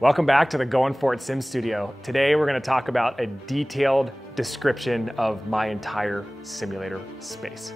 Welcome back to the Going For It Sim Studio. Today we're going to talk about a detailed description of my entire simulator space.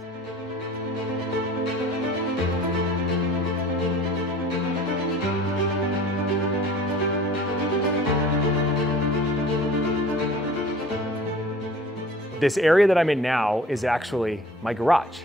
This area that I'm in now is actually my garage.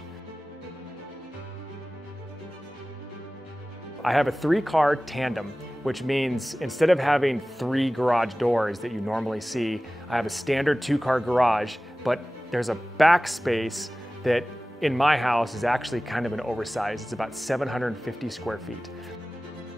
I have a three car tandem which means instead of having three garage doors that you normally see, I have a standard two car garage, but there's a back space that in my house is actually kind of an oversized. It's about 750 square feet.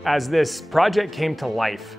As this project came to life,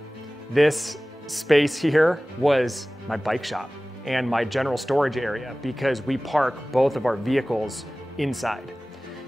this space here was my bike shop and my general storage area because we park both of our vehicles inside.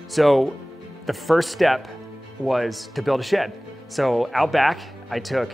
So the first step was to build a shed. So out back, I took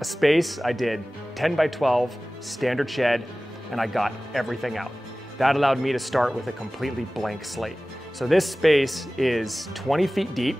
a space, I did 10 by 12 standard shed, and I got everything out. That allowed me to start with a completely blank slate. So this space is 20 feet deep,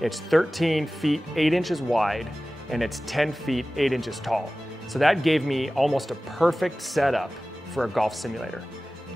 it's 13 feet 8 inches wide, and it's 10 feet 8 inches tall. So that gave me almost a perfect setup for a golf simulator.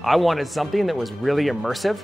I wanted something that was really immersive.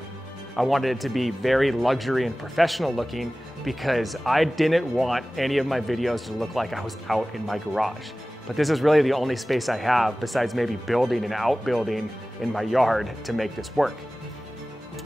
I wanted it to be very luxury and professional looking, because I didn't want any of my videos to look like I was out in my garage. But this is really the only space I have besides maybe building an outbuilding in my yard to make this work.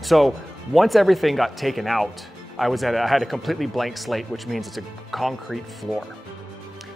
So once everything got taken out, I was at a, I had a completely blank slate, which means it's a concrete floor.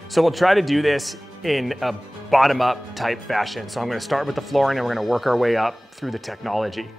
So we'll try to do this in a bottom up type fashion. So I'm gonna start with the flooring and we're gonna work our way up through the technology.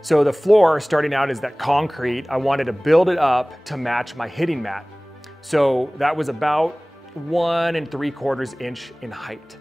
So the floor starting out is that concrete. I wanted to build it up to match my hitting mat. So that was about one and three quarters inch in height.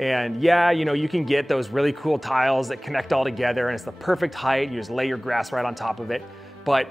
And yeah, you know, you can get those really cool tiles that connect all together and it's the perfect height. You just lay your grass right on top of it. But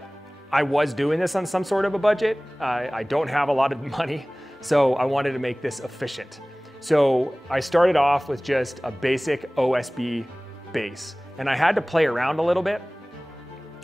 I was doing this on some sort of a budget. I don't have a lot of money, so I wanted to make this efficient. So I started off with just a basic OSB base. And I had to play around a little bit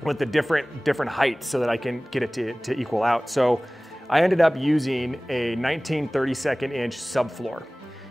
with the different, different heights so that I can get it to, to equal out. So I ended up using a 19 32nd inch subfloor.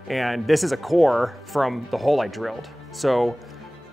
And this is a core from the hole I drilled. So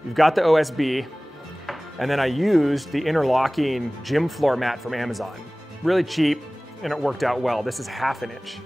you've got the OSB, and then I used the interlocking gym floor mat from Amazon. Really cheap, and it worked out well. This is half an inch.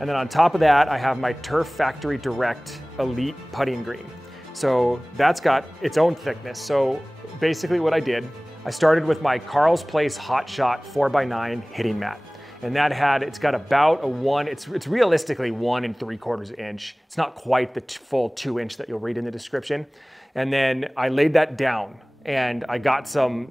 And then on top of that, I have my Turf Factory Direct Elite Putting Green. So that's got its own thickness. So basically what I did, I started with my Carl's Place Hot Shot 4x9 hitting mat. And that had, it's got about a one, it's, it's realistically one and three quarters inch. It's not quite the full two inch that you'll read in the description. And then I laid that down and I got some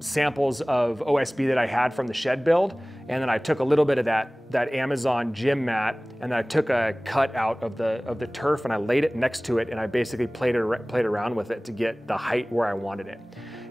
samples of OSB that I had from the shed build. And then I took a little bit of that, that Amazon gym mat and I took a cut out of the, of the turf and I laid it next to it and I basically played, it, played around with it to get the height where I wanted it.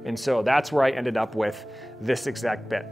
And so that's where I ended up with this exact bit.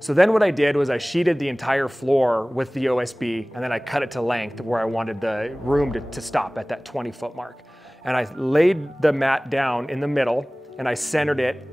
So then what I did was I sheeted the entire floor with the OSB and then I cut it to length where I wanted the room to, to stop at that 20 foot mark. And I laid the mat down in the middle and I centered it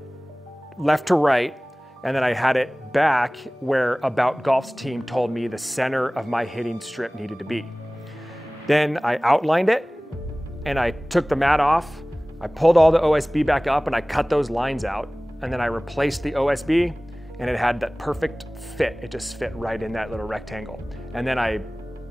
left to right and then I had it back where aboutGOLF's team told me the center of my hitting strip needed to be. Then I outlined it and I took the mat off I pulled all the OSB back up and I cut those lines out and then I replaced the OSB and it had that perfect fit. It just fit right in that little rectangle. And then I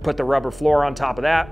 put the rubber floor on top of that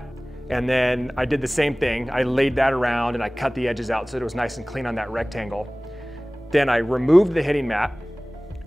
and then I did the same thing. I laid that around and I cut the edges out so that it was nice and clean on that rectangle. Then I removed the hitting mat,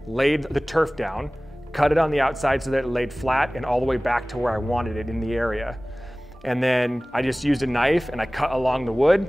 laid the turf down, cut it on the outside so that it laid flat and all the way back to where I wanted it in the area. And then I just used a knife and I cut along the wood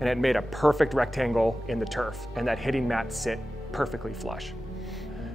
and it made a perfect rectangle in the turf and that hitting mat sit perfectly flush.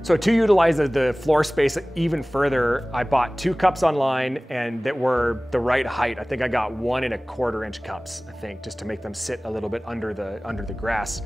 So to utilize the floor space even further, I bought two cups online and that were the right height. I think I got one and a quarter inch cups, I think, just to make them sit a little bit under the, under the grass.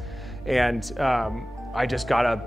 And um, I just got a,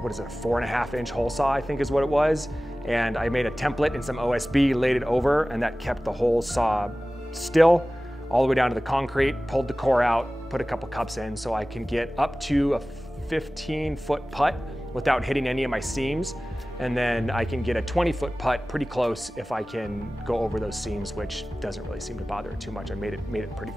what is it, a four and a half inch hole saw, I think is what it was. And I made a template and some OSB, laid it over, and that kept the hole saw still all the way down to the concrete, pulled the core out, put a couple cups in so I can get up to a 15 foot putt without hitting any of my seams. And then I can get a 20 foot putt pretty close if I can go over those seams, which doesn't really seem to bother it too much. I made it, made it pretty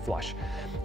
flush.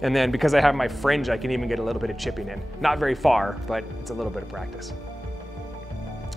And then because I have my fringe, I can even get a little bit of chipping in. Not very far, but it's a little bit of practice.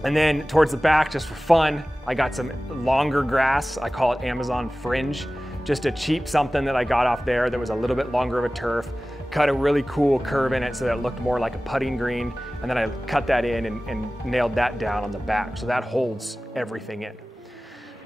And then towards the back, just for fun, I got some longer grass. I call it Amazon Fringe. Just a cheap something that I got off there that was a little bit longer of a turf. Cut a really cool curve in it so that it looked more like a putting green. And then I cut that in and, and nailed that down on the back. So that holds everything in.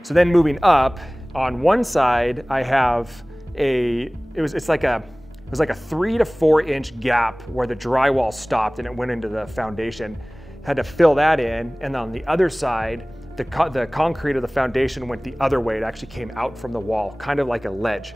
So then moving up, on one side, I have a, it was, it's like a, it was like a three to four inch gap where the drywall stopped and it went into the foundation had to fill that in. And on the other side, the, co the concrete of the foundation went the other way. It actually came out from the wall, kind of like a ledge.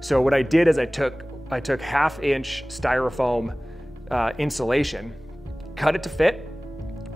So what I did is I took, I took half inch styrofoam uh, insulation, cut it to fit,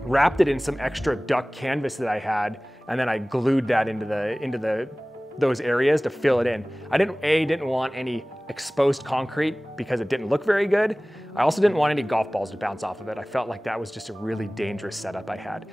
wrapped it in some extra duck canvas that I had, and then I glued that into the, into the, those areas to fill it in. I didn't, A, didn't want any exposed concrete because it didn't look very good. I also didn't want any golf balls to bounce off of it. I felt like that was just a really dangerous setup I had.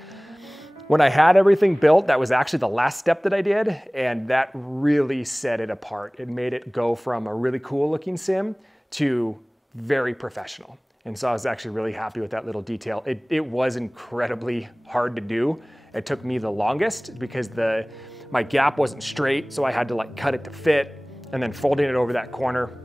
When I had everything built, that was actually the last step that I did, and that really set it apart. It made it go from a really cool looking sim to very professional. And so I was actually really happy with that little detail. It, it was incredibly hard to do. It took me the longest because the my gap wasn't straight, so I had to like cut it to fit, and then folding it over that corner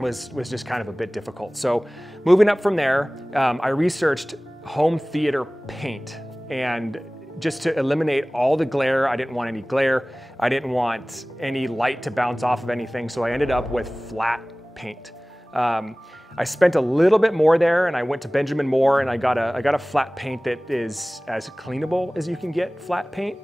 was, was just kind of a bit difficult. So moving up from there, um, I researched home theater paint and just to eliminate all the glare, I didn't want any glare. I didn't want any light to bounce off of anything. So I ended up with flat paint. Um, I spent a little bit more there and I went to Benjamin Moore and I got a, I got a flat paint that is as cleanable as you can get flat paint.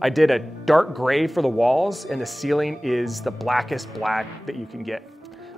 I did a dark gray for the walls and the ceiling is the blackest black that you can get.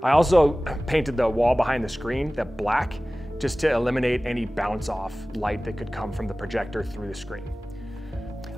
I also painted the wall behind the screen that black just to eliminate any bounce off light that could come from the projector through the screen.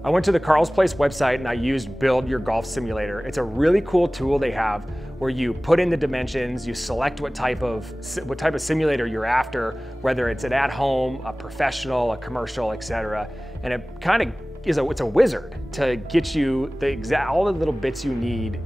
I went to the Carl's Place website and I used Build Your Golf Simulator. It's a really cool tool they have where you put in the dimensions, you select what type of what type of simulator you're after, whether it's an at-home, a professional, a commercial, etc. And it kind of is a it's a wizard to get you the exact all the little bits you need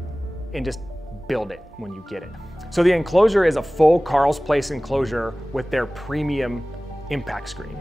and just build it when you get it. So the enclosure is a full Carl's Place enclosure with their premium impact screen.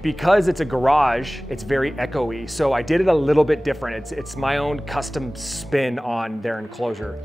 Because it's a garage, it's very echoey, so I did it a little bit different. It's, it's my own custom spin on their enclosure.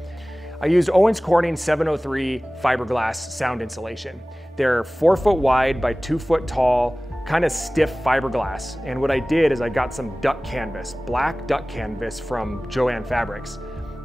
I used Owens Corning 703 fiberglass sound insulation. They're four foot wide by two foot tall, kind of stiff fiberglass. And what I did is I got some duck canvas, black duck canvas from Joann Fabrics.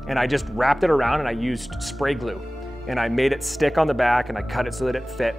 And I just wrapped it around and I used spray glue and I made it stick on the back and I cut it so that it fit.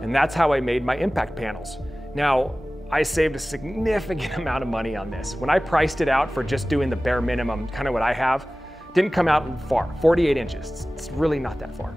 And that's how I made my impact panels. Now, I saved a significant amount of money on this. When I priced it out for just doing the bare minimum, kind of what I have, didn't come out far, 48 inches. It's really not that far.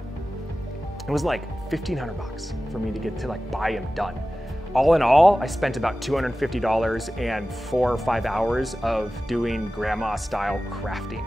It was like 1500 bucks for me to get to like buy them done. All in all, I spent about $250 and four or five hours of doing grandma style crafting,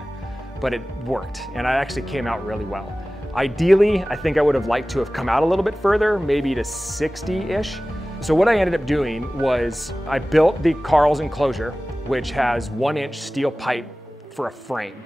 but it worked and I actually came out really well. Ideally, I think I would have liked to have come out a little bit further, maybe to 60-ish. So what I ended up doing was I built the Carl's enclosure, which has one inch steel pipe for a frame.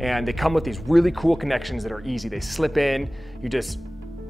And they come with these really cool connections that are easy. They slip in, you just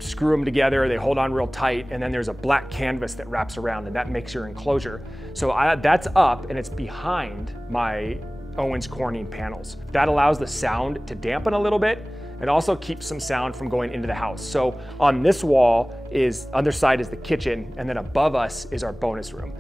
screw them together, they hold on real tight, and then there's a black canvas that wraps around and that makes your enclosure. So I, that's up and it's behind my Owens Corning panels. That allows the sound to dampen a little bit it also keeps some sound from going into the house. So on this wall is, other side is the kitchen, and then above us is our bonus room.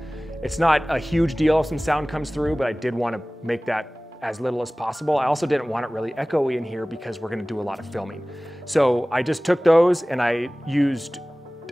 It's not a huge deal if some sound comes through, but I did want to make that as little as possible. I also didn't want it really echoey in here because we're gonna do a lot of filming. So I just took those and I used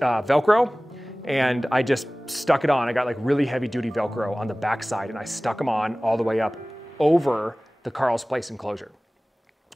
uh, Velcro and I just stuck it on. I got like really heavy duty Velcro on the back side and I stuck them on all the way up over the Carl's Place enclosure.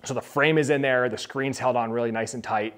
So the frame is in there, the screen's held on really nice and tight,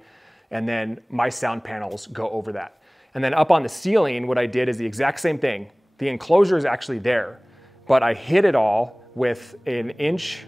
and then my sound panels go over that. And then up on the ceiling, what I did is the exact same thing. The enclosure is actually there, but I hid it all with an inch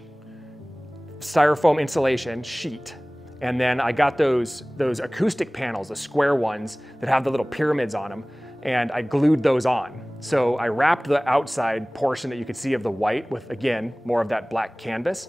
styrofoam insulation sheet. And then I got those, those acoustic panels, the square ones that have the little pyramids on them and I glued those on. So I wrapped the outside portion that you could see of the white with, again, more of that black canvas.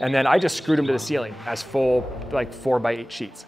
And then I just screwed them to the ceiling as full, like four by eight sheets.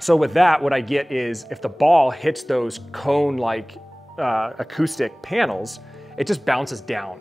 So with that, what I get is if the ball hits those cone-like uh, acoustic panels, it just bounces down.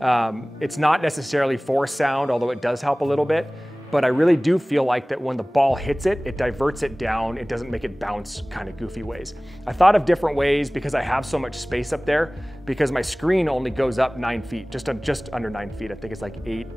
Um, it's not necessarily force sound, although it does help a little bit, but I really do feel like that when the ball hits it, it diverts it down. It doesn't make it bounce kind of goofy ways. I thought of different ways because I have so much space up there because my screen only goes up nine feet, just, just under nine feet. I think it's like eight,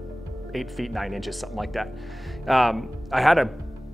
eight feet, nine inches, something like that. Um, I had a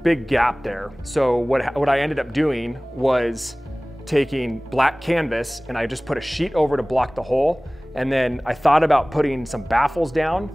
big gap there. So what, what I ended up doing was taking black canvas and I just put a sheet over to block the hole. And then I thought about putting some baffles down,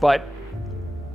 but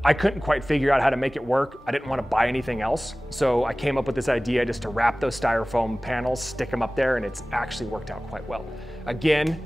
I couldn't quite figure out how to make it work. I didn't want to buy anything else. So I came up with this idea just to wrap those styrofoam panels, stick them up there, and it's actually worked out quite well. Again,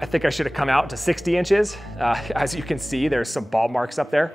I think I should have come out to 60 inches. Uh, as you can see, there's some ball marks up there.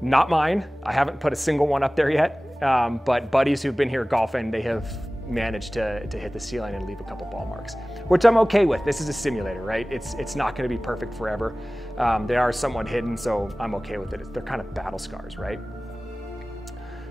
Not mine. I haven't put a single one up there yet, um, but buddies who've been here golfing, they have managed to, to hit the ceiling and leave a couple ball marks, which I'm okay with. This is a simulator, right? It's, it's not gonna be perfect forever. Um, they are somewhat hidden, so I'm okay with it. They're kind of battle scars, right?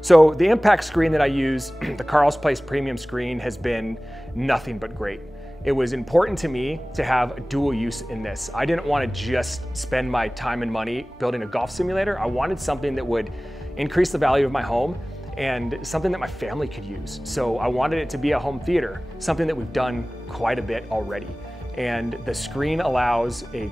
So the impact screen that I use, the Carl's Place premium screen has been nothing but great. It was important to me to have dual use in this. I didn't want to just spend my time and money building a golf simulator. I wanted something that would increase the value of my home and something that my family could use. So I wanted it to be a home theater, something that we've done quite a bit already. And the screen allows a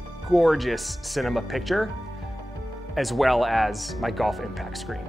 gorgeous cinema picture as well as my golf impact screen.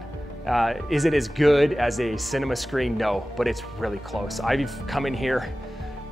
Uh, is it as good as a cinema screen? No, but it's really close. I've come in here,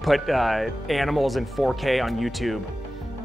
put uh, animals in 4K on YouTube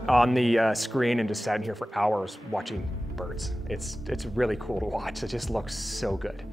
on the uh, screen and just sat in here for hours watching birds. It's, it's really cool to watch. It just looks so good.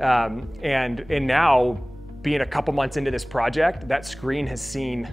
Um, and, and now, being a couple months into this project, that screen has seen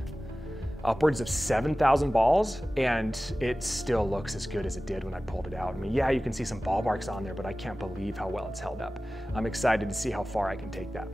upwards of 7,000 balls and it still looks as good as it did when I pulled it out. I mean, yeah, you can see some ball marks on there, but I can't believe how well it's held up. I'm excited to see how far I can take that.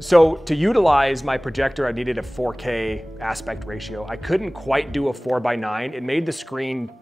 So to utilize my projector, I needed a 4K aspect ratio. I couldn't quite do a four by nine. It made the screen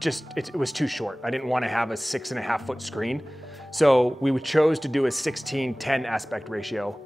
just, it, it was too short. I didn't want to have a six and a half foot screen. So we chose to do a 16-10 aspect ratio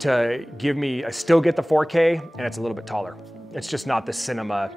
to give me, I still get the 4K and it's a little bit taller. It's just not the cinema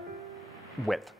width.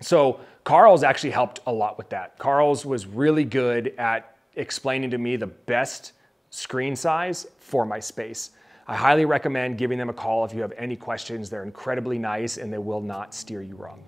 So Carl's actually helped a lot with that. Carl's was really good at explaining to me the best screen size for my space. I highly recommend giving them a call if you have any questions. They're incredibly nice and they will not steer you wrong.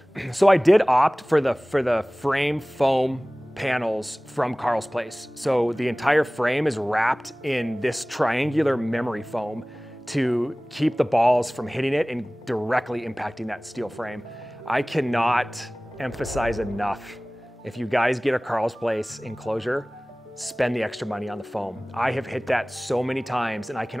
So I did opt for the, for the frame foam panels from Carl's Place. So the entire frame is wrapped in this triangular memory foam to keep the balls from hitting it and directly impacting that steel frame. I cannot emphasize enough, if you guys get a Carl's Place enclosure, spend the extra money on the foam. I have hit that so many times and I can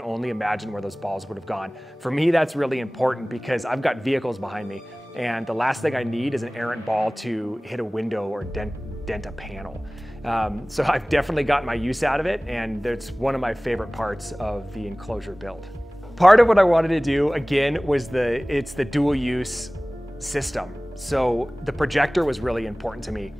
only imagine where those balls would have gone. For me, that's really important because I've got vehicles behind me and the last thing I need is an errant ball to hit a window or dent, dent a panel. Um, so I've definitely gotten my use out of it and it's one of my favorite parts of the enclosure build. Part of what I wanted to do again was the, it's the dual use system. So the projector was really important to me.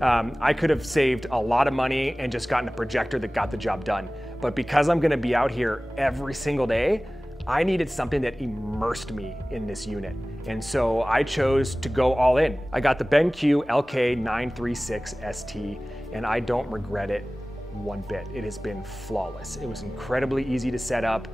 Um, I could have saved a lot of money and just gotten a projector that got the job done. But because I'm gonna be out here every single day, I needed something that immersed me in this unit. And so I chose to go all in. I got the BenQ LK936ST and I don't regret it one bit. It has been flawless. It was incredibly easy to set up.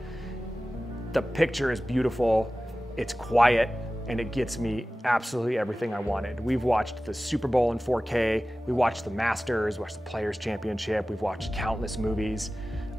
The picture is beautiful, it's quiet, and it gets me absolutely everything I wanted. We've watched the Super Bowl in 4K, we watched the Masters, watched the Players Championship, we've watched countless movies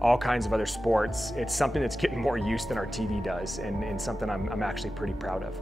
all kinds of other sports. It's something that's getting more use than our TV does and, and something I'm, I'm actually pretty proud of.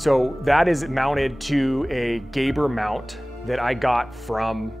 So that is mounted to a Gaber mount that I got from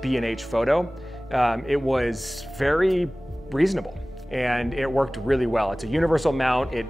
B&H Photo. Um, it was very reasonable and it worked really well. It's a universal mount it,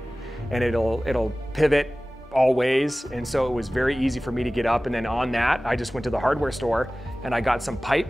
and it'll, it'll pivot always. And so it was very easy for me to get up. And then on that, I just went to the hardware store and I got some pipe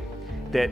that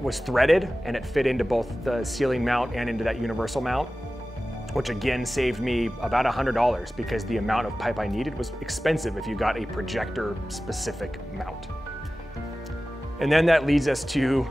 was threaded and it fit into both the ceiling mount and into that universal mount, which again saved me about $100 because the amount of pipe I needed was expensive if you got a projector specific mount. And then that leads us to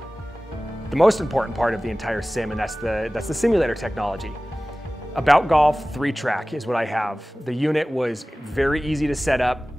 the most important part of the entire sim, and that's the, that's the simulator technology. aboutGOLF 3 track is what I have. The unit was very easy to set up.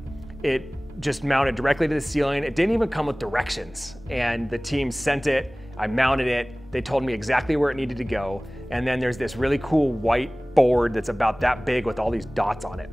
It just mounted directly to the ceiling. It didn't even come with directions. And the team sent it, I mounted it, they told me exactly where it needed to go. And then there's this really cool white board that's about that big with all these dots on it.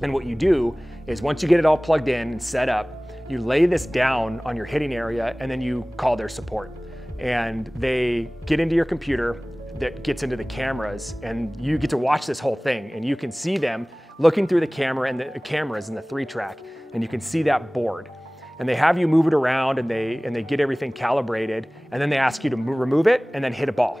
And what you do is once you get it all plugged in and set up, you lay this down on your hitting area and then you call their support. And they get into your computer, that gets into the cameras and you get to watch this whole thing and you can see them looking through the camera and the cameras in the 3Trak and you can see that board. And they have you move it around and they and they get everything calibrated and then they ask you to remove it and then hit a ball.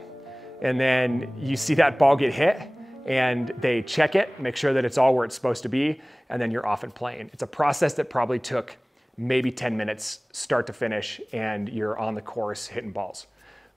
And then you see that ball get hit and they check it make sure that it's all where it's supposed to be and then you're off and playing. It's a process that probably took maybe 10 minutes start to finish and you're on the course hitting balls.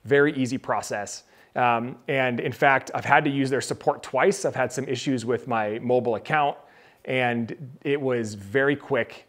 Very easy process um, and in fact, I've had to use their support twice. I've had some issues with my mobile account, and it was very quick,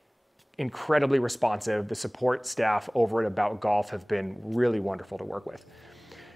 incredibly responsive. The support staff over at aboutGOLF have been really wonderful to work with.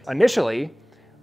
Initially,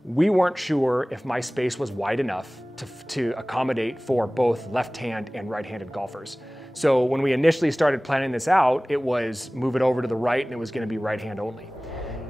we weren't sure if my space was wide enough to, to accommodate for both left-hand and right-handed golfers. So when we initially started planning this out, it was move it over to the right and it was gonna be right hand only.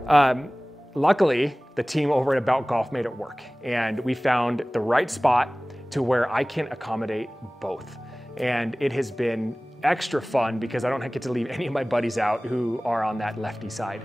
Um, luckily, the team over at aboutGOLF made it work. And we found the right spot to where I can accommodate both. And it has been extra fun because I don't get to leave any of my buddies out who are on that lefty side.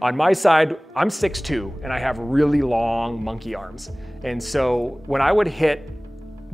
On my side, I'm 6'2", and I have really long monkey arms. And so when I would hit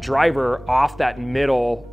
driver off that middle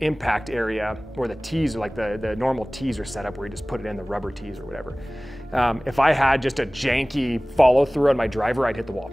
impact area where the tees, like the, the normal tees are set up where you just put it in the rubber tees or whatever. Um, if I had just a janky follow through on my driver, I'd hit the wall.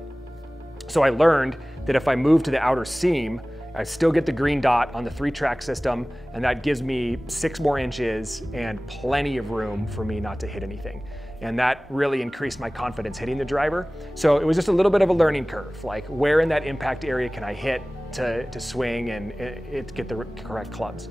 So I learned that if I move to the outer seam, I still get the green dot on the 3Trak system, and that gives me six more inches and plenty of room for me not to hit anything. And that really increased my confidence hitting the driver. So it was just a little bit of a learning curve, like where in that impact area can I hit to, to swing and it, it get the correct clubs.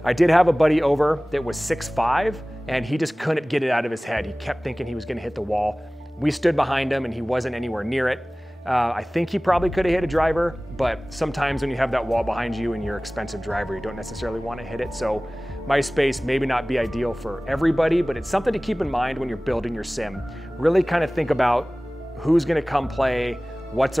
I did have a buddy over that was 6'5", and he just couldn't get it out of his head. He kept thinking he was gonna hit the wall. We stood behind him and he wasn't anywhere near it. Uh, I think he probably could have hit a driver, but sometimes when you have that wall behind you and you're expensive driver, you don't necessarily want to hit it. So my space maybe not be ideal for everybody, but it's something to keep in mind when you're building your sim. Really kind of think about who's going to come play, what's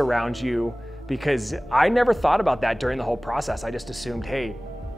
around you, because I never thought about that during the whole process. I just assumed, hey,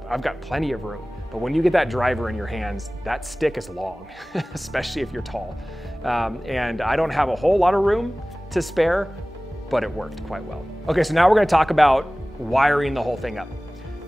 I've got plenty of room. But when you get that driver in your hands, that stick is long, especially if you're tall. Um, and I don't have a whole lot of room to spare, but it worked quite well. Okay, so now we're gonna talk about wiring the whole thing up.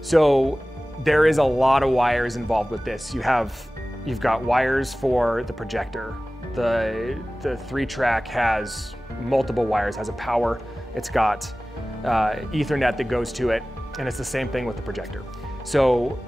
So there is a lot of wires involved with this. You have, you've got wires for the projector. The, the 3Trak has multiple wires, has a power. It's got uh, ethernet that goes to it, and it's the same thing with the projector. So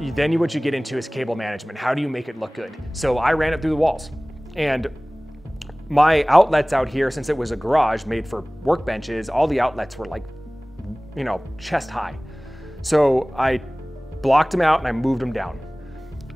then what you get into is cable management. How do you make it look good? So I ran it through the walls. And my outlets out here, since it was a garage made for workbenches, all the outlets were like, you know, chest high. So I blocked them out and I moved them down.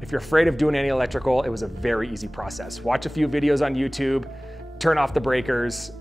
If you're afraid of doing any electrical, it was a very easy process. Watch a few videos on YouTube, turn off the breakers,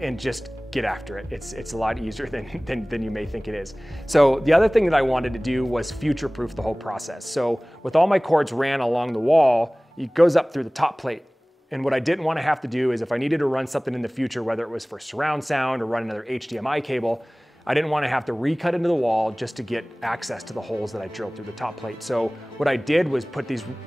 and just get after it. It's, it's a lot easier than, than, than you may think it is. So the other thing that I wanted to do was future-proof the whole process. So with all my cords ran along the wall, it goes up through the top plate. And what I didn't want to have to do is if I needed to run something in the future, whether it was for surround sound or run another HDMI cable, I didn't want to have to recut into the wall just to get access to the holes that I drilled through the top plate. So what I did was put these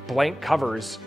blank covers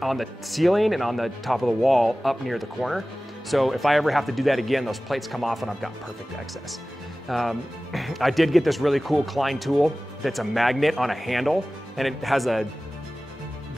on the ceiling and on the top of the wall up near the corner. So if I ever have to do that again, those plates come off and I've got perfect access. Um, I did get this really cool Klein tool that's a magnet on a handle and it has a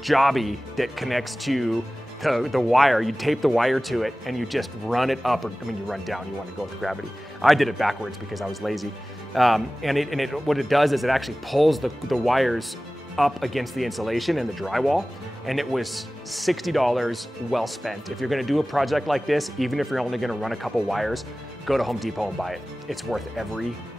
jobby that connects to the, the wire. You tape the wire to it and you just run it up, or I mean, you run down, you want to go with gravity. I did it backwards because I was lazy. Um, and it, and it, what it does is it actually pulls the, the wires up against the insulation and the drywall, and it was $60 well spent. If you're gonna do a project like this, even if you're only gonna run a couple wires, go to Home Depot and buy it. It's worth every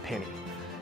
penny.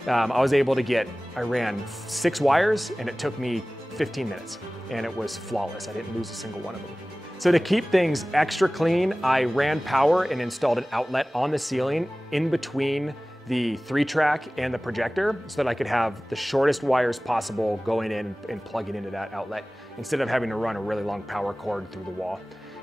Um, I was able to get, I ran six wires and it took me 15 minutes and it was flawless. I didn't lose a single one of them. So to keep things extra clean, I ran power and installed an outlet on the ceiling in between the 3Trak and the projector so that I could have the shortest wires possible going in and plugging into that outlet instead of having to run a really long power cord through the wall.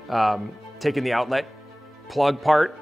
Um, taking the outlet plug part,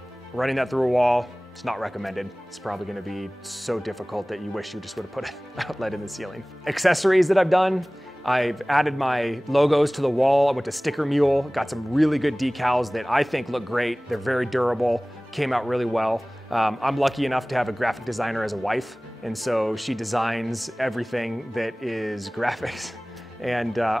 running that through a wall, it's not recommended. It's probably gonna be so difficult that you wish you just would have put an outlet in the ceiling. Accessories that I've done, I've added my logos to the wall. I went to Sticker Mule, got some really good decals that I think look great. They're very durable, came out really well. Um, I'm lucky enough to have a graphic designer as a wife, and so she designs everything that is graphics and uh,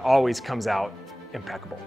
always comes out impeccable.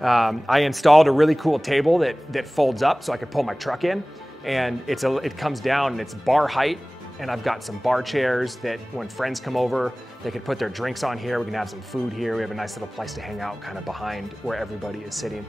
Um, I installed a really cool table that, that folds up so I could pull my truck in, and it's a, it comes down and it's bar height, and I've got some bar chairs that when friends come over, they could put their drinks on here, we can have some food here, we have a nice little place to hang out kind of behind where everybody is sitting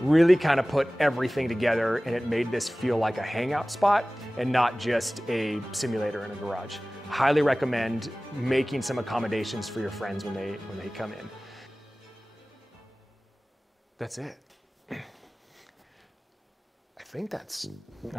really kind of put everything together and it made this feel like a hangout spot and not just a simulator in a garage. Highly recommend making some accommodations for your friends when they, when they come in. That's it. I think that's...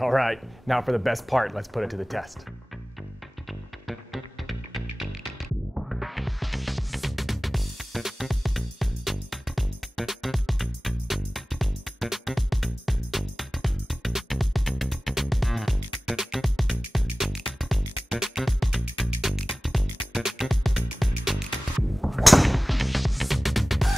All right, now for the best part, let's put it to the test.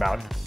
About.